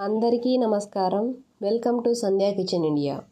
అందరికీ నమస్కారం. Welcome to Sandhya kitchen India.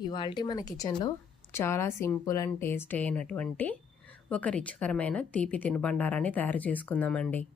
ఇవాళ మన కిచెన్లో చాలా సింపుల్ అండ్ టేస్టీ అయినటువంటి ఒక రుచికరమైన తీపి తినుబండారాన్ని తయారు చేసుకుందామండి.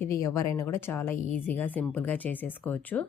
ఇది ఎవరైనా కూడా చాలా ఈజీగా సింపుల్గా చేసేసుకోవచ్చు.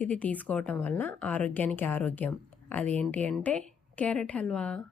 ఇది తీసుకోవటం వల్ల ఆరోగ్యానికి ఆరోగ్యం. అదేంటి అంటే క్యారెట్ హల్వా.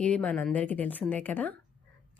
ఇది మనందరికీ తెలిసిందే కదా.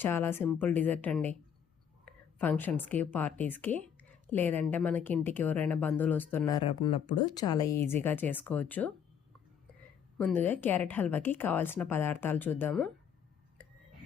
చాలా సింపుల్ డిజర్ట్ అండి. ఫంక్షన్స్కి పార్టీస్కి లేదంటే మనకి ఇంటికి ఎవరైనా బంధువులు వస్తున్నారు అన్నప్పుడు చాలా ఈజీగా చేసుకోవచ్చు. ముందుగా క్యారెట్ హల్వాకి కావాల్సిన పదార్థాలు చూద్దాము.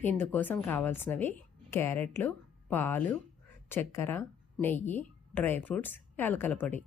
ఇందుకోసం కావాల్సినవి క్యారెట్లు పాలు చక్కెర నెయ్యి డ్రై ఫ్రూట్స్ యాలకల పొడి.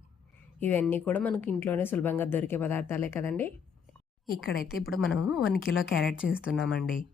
ఇవన్నీ కూడా మనకి ఇంట్లోనే సులభంగా దొరికే పదార్థాలే కదండి. ఇక్కడైతే ఇప్పుడు మనము వన్ కిలో క్యారెట్ చేస్తున్నామండి.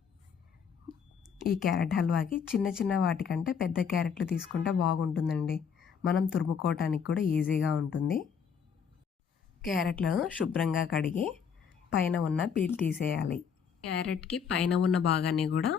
ఈ క్యారెట్ హల్వాకి చిన్న చిన్న వాటికంటే పెద్ద క్యారెట్లు తీసుకుంటే బాగుంటుందండి. మనం తురుముకోవటానికి కూడా ఈజీగా ఉంటుంది. క్యారెట్లను శుభ్రంగా కడిగి పైన ఉన్న పీల్ తీసేయాలి. క్యారెట్కి పైన ఉన్న భాగాన్ని కూడా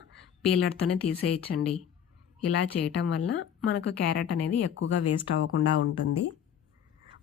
పీలర్తోనే తీసేయచ్చండి. ఇలా చేయటం వల్ల మనకు క్యారెట్ అనేది ఎక్కువగా వేస్ట్ అవ్వకుండా ఉంటుంది.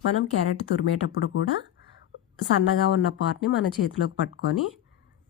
మనం క్యారెట్ తురిమేటప్పుడు కూడా సన్నగా ఉన్న పార్ట్ని మన చేతిలోకి పట్టుకొని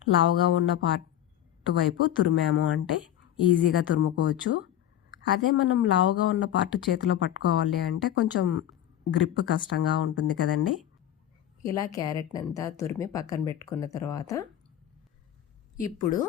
లావుగా ఉన్న పార్ట్ వైపు తురిమాము అంటే ఈజీగా తురుముకోవచ్చు. అదే మనం లావుగా ఉన్న పార్ట్ చేతిలో పట్టుకోవాలి అంటే కొంచెం గ్రిప్ కష్టంగా ఉంటుంది కదండి. ఇలా క్యారెట్ని అంతా తురిమి పక్కన పెట్టుకున్న తర్వాత ఇప్పుడు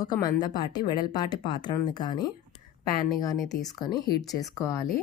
ఒక మందపాటి వెడల్పాటి పాత్రని కానీ ప్యాన్ని కానీ తీసుకొని హీట్ చేసుకోవాలి.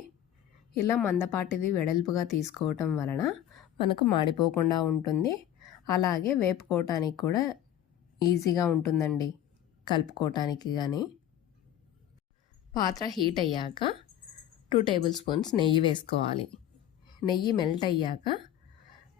ఇలా మందపాటిది వెడల్పుగా తీసుకోవటం వలన మనకు మాడిపోకుండా ఉంటుంది. అలాగే వేపుకోవటానికి కూడా ఈజీగా ఉంటుందండి. కలుపుకోవటానికి కానీ పాత్ర హీట్ అయ్యాక టూ టేబుల్ స్పూన్స్ నెయ్యి వేసుకోవాలి. నెయ్యి మెల్ట్ అయ్యాక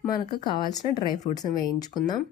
మనకు కావాల్సిన డ్రై ఫ్రూట్స్ని వేయించుకుందాం.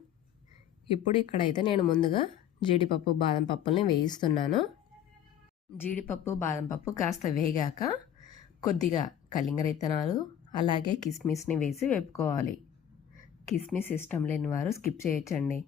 ఇప్పుడు ఇక్కడైతే నేను ముందుగా జీడిపప్పు బాదం పప్పుల్ని వేయిస్తున్నాను. జీడిపప్పు బాదం పప్పు కాస్త వేగాక కొద్దిగా కలింగర విత్తనాలు అలాగే కిస్మిస్ని వేసి వేపుకోవాలి. కిస్మిస్ ఇష్టం లేని వారు స్కిప్ చేయొచ్చండి.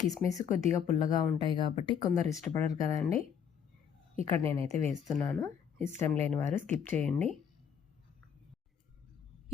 కిస్మిస్ కొద్దిగా పుల్లగా ఉంటాయి కాబట్టి కొందరు ఇష్టపడరు కదండి. ఇక్కడ నేనైతే వేస్తున్నాను. ఇష్టం లేని వారు స్కిప్ చేయండి.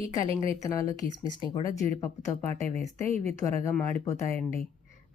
ఈ కలింగర విత్తనాలు కిస్మిస్ని కూడా జీడిపప్పుతో పాటే వేస్తే ఇవి త్వరగా మాడిపోతాయండి.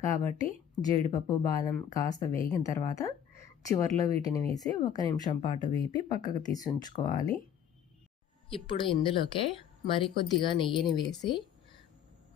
కాబట్టి జీడిపప్పు బాదం కాస్త వేగిన తర్వాత చివరిలో వీటిని వేసి ఒక నిమిషం పాటు వేపి పక్కకు తీసి ఉంచుకోవాలి. ఇప్పుడు ఇందులోకే మరికొద్దిగా నెయ్యిని వేసి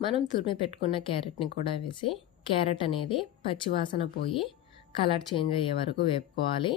మనం తురిమి పెట్టుకున్న క్యారెట్ని కూడా వేసి క్యారెట్ అనేది పచ్చివాసన పోయి కలర్ చేంజ్ అయ్యే వరకు వేపుకోవాలి.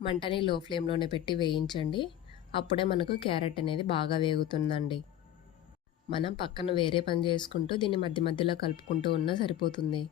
మంటని లో ఫ్లేమ్లోనే పెట్టి వేయించండి. అప్పుడే మనకు క్యారెట్ అనేది బాగా వేగుతుందండి. మనం పక్కన వేరే పని చేసుకుంటూ దీన్ని మధ్య మధ్యలో కలుపుకుంటూ ఉన్నా సరిపోతుంది.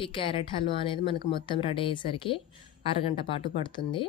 ఈ క్యారెట్ హల్వా అనేది మనకు మొత్తం రెడీ అయ్యేసరికి అరగంట పాటు పడుతుంది.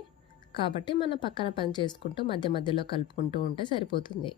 కాబట్టి మనం పక్కన పని చేసుకుంటూ మధ్య మధ్యలో కలుపుకుంటూ ఉంటే సరిపోతుంది.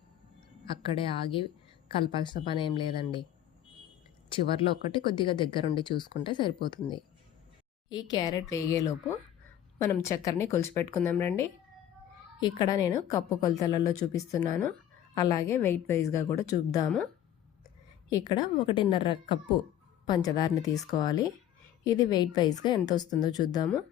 అక్కడే ఆగి కలపాల్సిన పని ఏం లేదండి. చివరిలో ఒకటి కొద్దిగా దగ్గరుండి చూసుకుంటే సరిపోతుంది. ఈ క్యారెట్ వేగేలోపు మనం చక్కెరని కొలిచిపెట్టుకుందాం రండి. ఇక్కడ నేను కప్పు కొలతలలో చూపిస్తున్నాను. అలాగే వెయిట్ వైజ్గా కూడా చూద్దాము. ఇక్కడ ఒకటిన్నర కప్పు పంచదారని తీసుకోవాలి. ఇది వెయిట్ వైజ్గా ఎంత వస్తుందో చూద్దాము.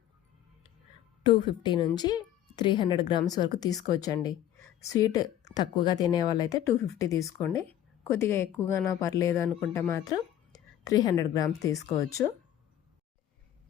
టూ ఫిఫ్టీ నుంచి త్రీ హండ్రెడ్ గ్రామ్స్ వరకు తీసుకోవచ్చండి. స్వీట్ తక్కువగా తినే వాళ్ళైతే టూ ఫిఫ్టీ తీసుకోండి. కొద్దిగా ఎక్కువగానా పర్లేదు అనుకుంటే మాత్రం త్రీ హండ్రెడ్ గ్రామ్స్ తీసుకోవచ్చు.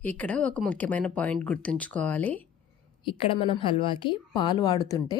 ఇక్కడ ఒక ముఖ్యమైన పాయింట్ గుర్తుంచుకోవాలి. ఇక్కడ మనం హల్వాకి పాలు వాడుతుంటే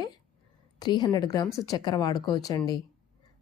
త్రీ హండ్రెడ్ గ్రామ్స్ చక్కెర వాడుకోవచ్చండి.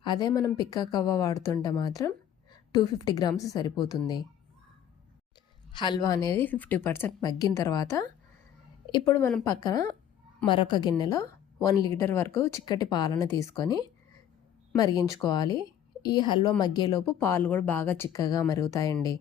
అదే మనం పిక్క కవ్వ వాడుతుంటే మాత్రం టూ ఫిఫ్టీ గ్రామ్స్ సరిపోతుంది. హల్వా అనేది ఫిఫ్టీ పర్సెంట్ మగ్గిన తర్వాత ఇప్పుడు మనం పక్కన మరొక గిన్నెలో వన్ లీటర్ వరకు చిక్కటి పాలను తీసుకొని మరిగించుకోవాలి. ఈ హల్వా మగ్గేలోపు పాలు కూడా బాగా చిక్కగా మరుగుతాయండి.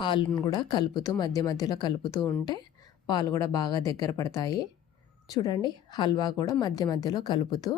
పాలను కూడా కలుపుతూ మధ్య మధ్యలో కలుపుతూ ఉంటే పాలు కూడా బాగా దగ్గర పడతాయి. చూడండి హల్వా కూడా మధ్య మధ్యలో కలుపుతూ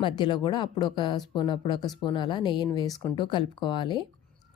మధ్యలో కూడా అప్పుడు ఒక స్పూన్ అప్పుడు ఒక స్పూన్ అలా నెయ్యిని వేసుకుంటూ కలుపుకోవాలి.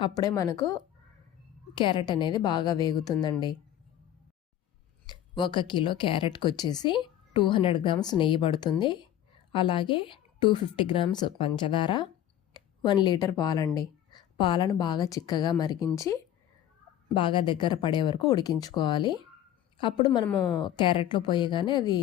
అప్పుడే మనకు క్యారెట్ అనేది బాగా వేగుతుందండి. ఒక కిలో క్యారెట్కి వచ్చేసి టూ హండ్రెడ్ గ్రామ్స్ నెయ్యి పడుతుంది. అలాగే టూ ఫిఫ్టీ గ్రామ్స్ పంచదార వన్ లీటర్ పాలండి. పాలను బాగా చిక్కగా మరిగించి బాగా దగ్గర పడే వరకు ఉడికించుకోవాలి. అప్పుడు మనము క్యారెట్లో పోయగానే అది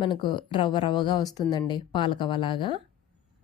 మనకు రవ్వ రవ్వగా వస్తుందండి పాలకవలాగా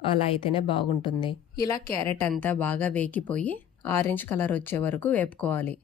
అలా అయితేనే బాగుంటుంది. ఇలా క్యారెట్ అంతా బాగా వేగిపోయి ఆరెంజ్ కలర్ వచ్చే వరకు వేపుకోవాలి.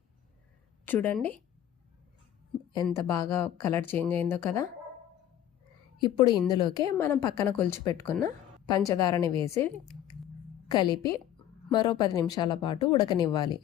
చూడండి ఎంత బాగా కలర్ చేంజ్ అయిందో కదా. ఇప్పుడు ఇందులోకే మనం పక్కన కొలిచి పెట్టుకున్న పంచదారని వేసి కలిపి మరో పది నిమిషాల పాటు ఉడకనివ్వాలి.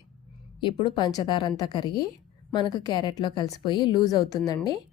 ఇప్పుడు పంచదార అంతా కరిగి మనకు క్యారెట్లో కలిసిపోయి లూజ్ అవుతుందండి.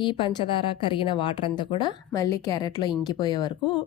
ఈ పంచదార కరిగిన వాటర్ అంతా కూడా మళ్ళీ క్యారెట్లో ఇంకిపోయే వరకు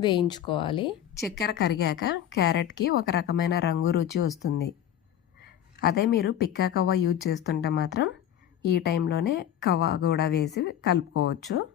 వేయించుకోవాలి. చక్కెర కరిగాక క్యారెట్కి ఒక రకమైన రంగు రుచి వస్తుంది. అదే మీరు పిక్కా కవ్వ యూజ్ చేస్తుంటే మాత్రం ఈ టైంలోనే కవ్వ కూడా వేసి కలుపుకోవచ్చు.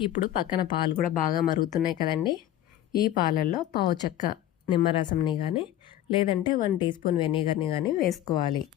ఇప్పుడు పక్కన పాలు కూడా బాగా మరుగుతున్నాయి కదండి. ఈ పాలల్లో పావు చెక్క నిమ్మరసంని కానీ లేదంటే వన్ టీ స్పూన్ వెనిగర్ని కానీ వేసుకోవాలి.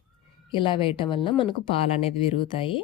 ఇలా వేయటం వల్ల మనకు పాలు అనేది విరుగుతాయి.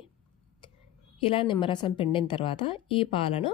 ఇలా నిమ్మరసం పిండిన తర్వాత ఈ పాలను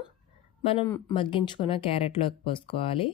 మనం మగ్గించుకున్న క్యారెట్లోకి పోసుకోవాలి.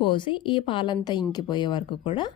పోసి ఈ పాలంతా ఇంకిపోయే వరకు కూడా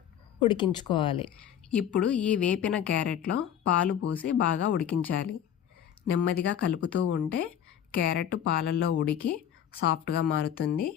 ఉడికించుకోవాలి. ఇప్పుడు ఈ వేపిన క్యారెట్లో పాలు పోసి బాగా ఉడికించాలి. నెమ్మదిగా కలుపుతూ ఉంటే క్యారెట్ పాలల్లో ఉడికి సాఫ్ట్గా మారుతుంది.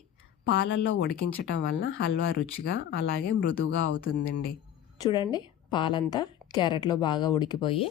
పాలల్లో ఉడికించటం వలన హల్వా రుచిగా అలాగే మృదువుగా అవుతుందండి. చూడండి పాలంతా క్యారెట్లో బాగా ఉడికిపోయి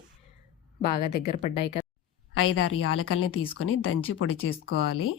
బాగా దగ్గర పడ్డాయి కదా. ఐదారు యాలకల్ని తీసుకొని దంచి పొడి చేసుకోవాలి.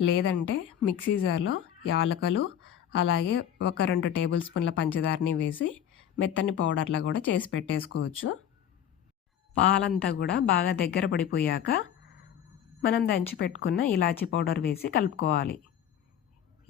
లేదంటే మిక్సీ జార్లో యాలకలు అలాగే ఒక రెండు టేబుల్ స్పూన్ల పంచదారని వేసి మెత్తని పౌడర్లా కూడా చేసి పెట్టేసుకోవచ్చు. పాలంతా కూడా బాగా దగ్గర పడిపోయాక మనం దంచి పెట్టుకున్న ఇలాచీ పౌడర్ వేసి కలుపుకోవాలి.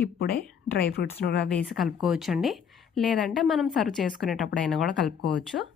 ఇప్పుడే డ్రై ఫ్రూట్స్ను కూడా వేసి కలుపుకోవచ్చండి. లేదంటే మనం సర్వ్ చేసుకునేటప్పుడైనా కూడా కలుపుకోవచ్చు.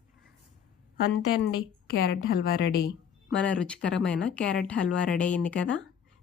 అంతే అండి క్యారెట్ హల్వా రెడీ. మన రుచికరమైన క్యారెట్ హల్వా రెడీ అయింది కదా?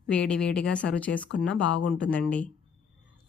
వేడి వేడిగా సర్వ్ చేసుకున్నా బాగుంటుందండి.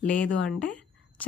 లేదు అంటే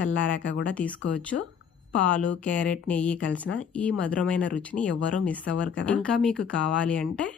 చల్లారాక కూడా తీసుకోవచ్చు. పాలు క్యారెట్ నెయ్యి కలిసిన ఈ మధురమైన రుచిని ఎవ్వరూ మిస్ అవ్వరు కదా? ఇంకా మీకు కావాలి అంటే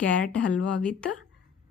carrot halwa with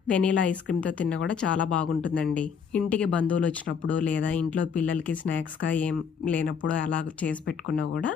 vanilla ice క్రీమ్తో తిన్నా కూడా చాలా బాగుంటుందండి. ఇంటికి బంధువులు వచ్చినప్పుడు లేదా ఇంట్లో పిల్లలకి స్నాక్స్గా ఏం లేనప్పుడు అలా చేసి పెట్టుకున్నా కూడా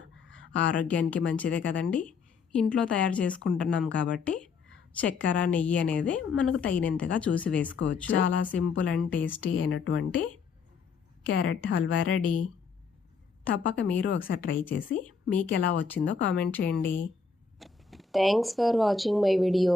ఆరోగ్యానికి మంచిదే కదండి. ఇంట్లో తయారు చేసుకుంటున్నాం కాబట్టి చక్కెర నెయ్యి అనేది మనకు తగినంతగా చూసి వేసుకోవచ్చు. చాలా సింపుల్ అండ్ టేస్టీ అయినటువంటి క్యారెట్ హల్వా రెడీ. తప్పక మీరు ఒకసారి ట్రై చేసి మీకు ఎలా వచ్చిందో కామెంట్ చేయండి. Thanks for watching my video